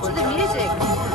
to the music.